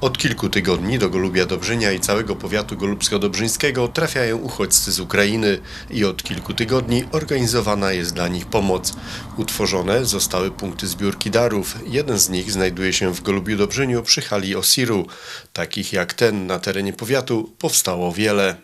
Od kilku tygodni do Golubia Dobrzynia i całego powiatu golubsko-dobrzyńskiego trafiają uchodźcy z Ukrainy i od kilku tygodni organizowana jest dla nich pomoc. Utworzone zostały punkty zbiórki darów. Jeden z nich znajduje się w Golubiu Dobrzyniu przy hali Osiru. Takich jak ten na terenie powiatu powstało wiele.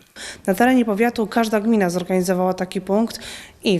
Na terenie powiatu każda gmina zorganizowała taki punkt i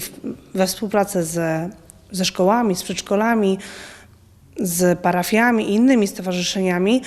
we współpracy ze, ze szkołami, z przedszkolami, z parafiami i innymi stowarzyszeniami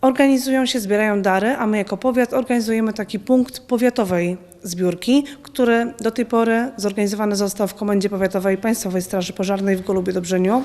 organizują się, zbierają dary, a my jako powiat organizujemy taki punkt powiatowej zbiórki, który do tej pory zorganizowany został w Komendzie Powiatowej Państwowej Straży Pożarnej w Golubiu Dobrzyniu.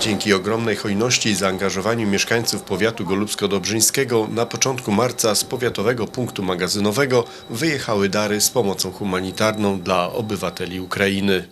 Dzięki ogromnej hojności i zaangażowaniu mieszkańców powiatu golubsko-dobrzyńskiego na początku marca z powiatowego punktu magazynowego wyjechały dary z pomocą humanitarną dla obywateli Ukrainy.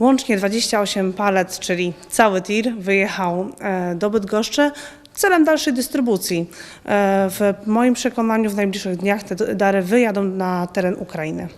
Łącznie 28 palet, czyli cały tir, wyjechał e, do Bydgoszczy celem dalszej dystrybucji. E, W moim przekonaniu w najbliższych dniach te dary wyjadą na teren Ukrainy.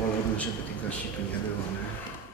Wolałbym, żeby tych gości tu nie było.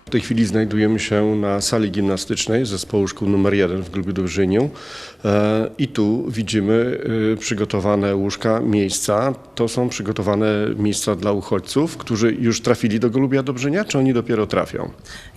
W tej chwili znajdujemy się na sali gimnastycznej zespołu szkół nr 1 w Glubiu Dobrzyniu E, i tu widzimy e, przygotowane łóżka, miejsca. To są przygotowane miejsca dla uchodźców, którzy już trafili do Golubia Dobrzynia, czy oni dopiero trafią?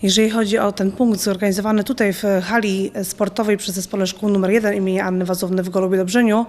Jeżeli chodzi o ten punkt zorganizowany tutaj w hali sportowej przez Zespole Szkół nr 1 imienia Anny Wazowny w Golubie Dobrzyniu,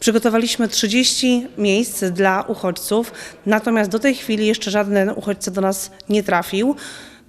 przygotowaliśmy 30 miejsc dla uchodźców, natomiast do tej chwili jeszcze żaden uchodźca do nas nie trafił.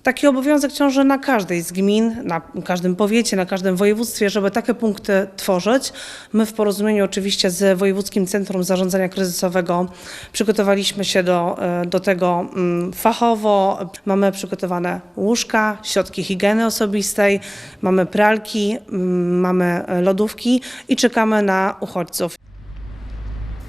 Taki obowiązek ciąży na każdej z gmin, na każdym powiecie, na każdym województwie, żeby takie punkty tworzyć. My w porozumieniu oczywiście z Wojewódzkim Centrum Zarządzania Kryzysowego przygotowaliśmy się do, e, do tego mm, fachowo. Mamy przygotowane łóżka, środki higieny osobistej, mamy pralki, mm, mamy lodówki i czekamy na uchodźców.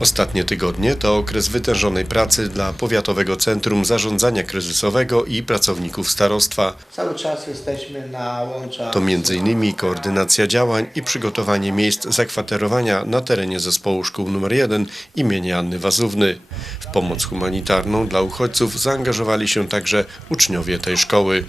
Ostatnie tygodnie to okres wytężonej pracy dla Powiatowego Centrum Zarządzania Kryzysowego i pracowników starostwa. Cały czas jesteśmy na łączach. To m.in. koordynacja działań i przygotowanie miejsc zakwaterowania na terenie zespołu szkół nr 1 imienia Anny Wazówny. W pomoc humanitarną dla uchodźców zaangażowali się także uczniowie tej szkoły.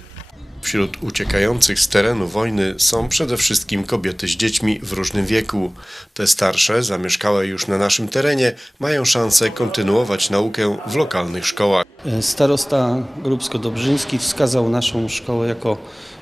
Wśród uciekających z terenu wojny są przede wszystkim kobiety z dziećmi w różnym wieku. Te starsze, zamieszkałe już na naszym terenie, mają szansę kontynuować naukę w lokalnych szkołach. Starosta Grubsko-Dobrzyński wskazał naszą szkołę jako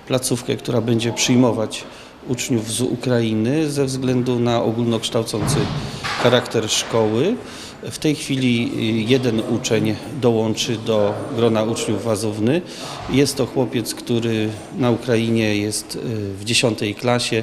placówkę, która będzie przyjmować uczniów z Ukrainy ze względu na ogólnokształcący charakter szkoły. W tej chwili y, jeden uczeń dołączy do grona uczniów Wazówny. Jest to chłopiec, który na Ukrainie jest y, w 10 klasie.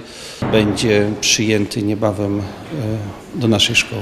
Będzie przyjęty niebawem y, do naszej szkoły.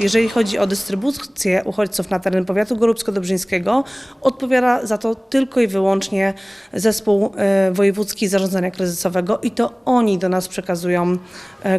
Jeżeli chodzi o dystrybucję uchodźców na teren powiatu golubsko-dobrzyńskiego, odpowiada za to tylko i wyłącznie zespół wojewódzki zarządzania kryzysowego i to oni do nas przekazują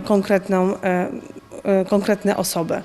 konkretną, konkretne osoby.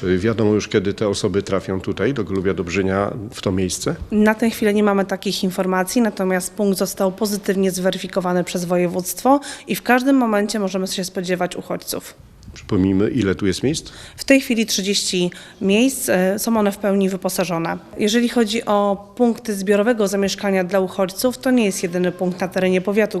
Czy wiadomo już, kiedy te osoby trafią tutaj, do Golubia Dobrzynia, w to miejsce? Na tę chwilę nie mamy takich informacji, natomiast punkt został pozytywnie zweryfikowany przez województwo i w każdym momencie możemy się spodziewać uchodźców. Przypomnijmy, ile tu jest miejsc? W tej chwili 30 miejsc, e, są one w pełni wyposażone. Jeżeli chodzi o punkty zbiorowego zamieszkania dla uchodźców, to nie jest jedyny punkt na terenie powiatu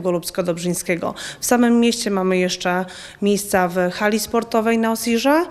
golubsko-dobrzyńskiego. W samym mieście mamy jeszcze miejsca w hali sportowej na Osirze.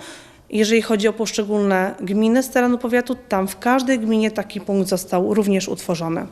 Jeżeli chodzi o poszczególne gminy z terenu powiatu, tam w każdej gminie taki punkt został również utworzony.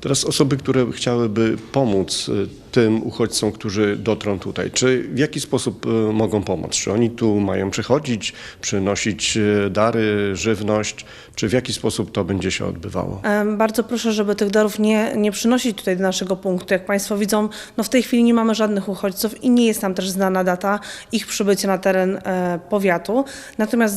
Teraz osoby, które chciałyby pomóc y, tym uchodźcom, którzy dotrą tutaj, czy w jaki sposób y, mogą pomóc? Czy oni tu mają przychodzić, przynosić y, dary, żywność, czy w jaki sposób to będzie się odbywało? Bardzo proszę, żeby tych darów nie, nie przynosić tutaj do naszego punktu. Jak Państwo widzą, no w tej chwili nie mamy żadnych uchodźców i nie jest nam też znana data ich przybycia na teren e, powiatu. Natomiast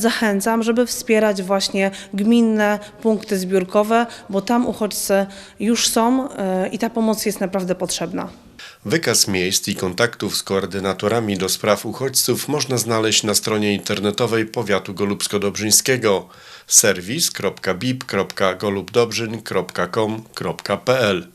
zachęcam, żeby wspierać właśnie gminne punkty zbiórkowe, bo tam uchodźcy już są e, i ta pomoc jest naprawdę potrzebna. Wykaz miejsc i kontaktów z koordynatorami do spraw uchodźców można znaleźć na stronie internetowej powiatu golubsko-dobrzyńskiego serwis.bib.golubdobrzyn.com.pl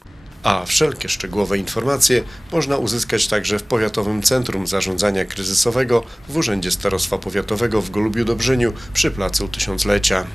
A wszelkie szczegółowe informacje można uzyskać także w Powiatowym Centrum Zarządzania Kryzysowego w Urzędzie Starostwa Powiatowego w Golubiu Dobrzyniu przy Placu Tysiąclecia.